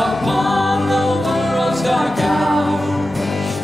upon the world's dark hour.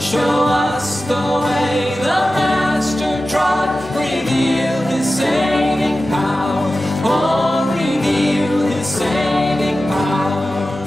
Show us the way the Master trod, reveal his saving power. Oh, reveal his saving power.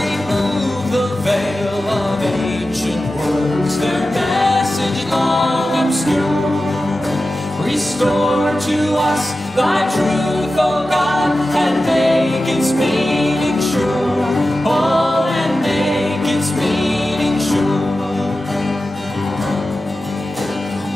Remove the veil of ancient words, their message long obscure. Restore to us thy truth.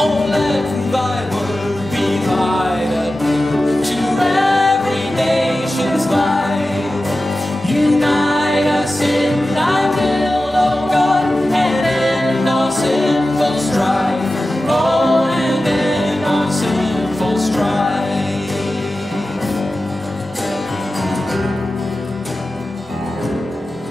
all that revival.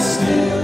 still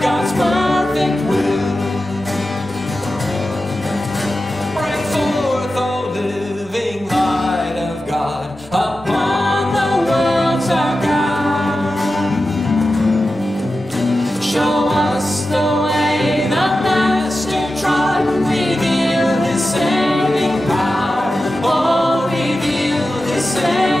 say.